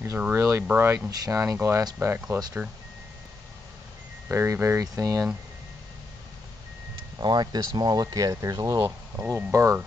Here's a really bright and shiny glass back cluster. Very, very thin. I like this more. Look at it. There's a little, a little burr,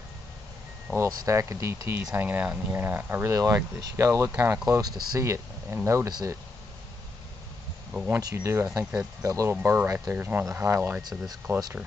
a little stack of DTs hanging out in here, and I, I really like this. You got to look kind of close to see it and notice it. But once you do, I think that that little burr right there is one of the highlights of this cluster.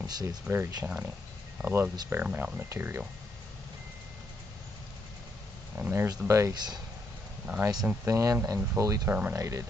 You see it's very shiny. I love this Bear Mountain material. And there's the base. Nice and thin and fully terminated.